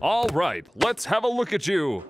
All right, let's have a look at you.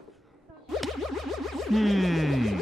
Hmm.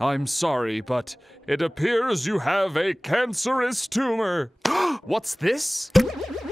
I'm sorry, but it appears you have a cancerous tumor. What's this?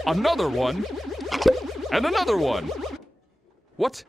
Another one? And another one. What?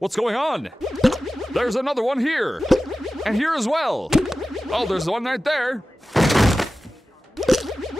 What's going on? There's another one here. And here as well. Oh, there's one right there.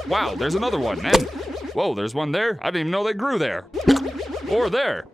Wow, there's another one. And whoa, there's one there. I didn't even know they grew there. Or there.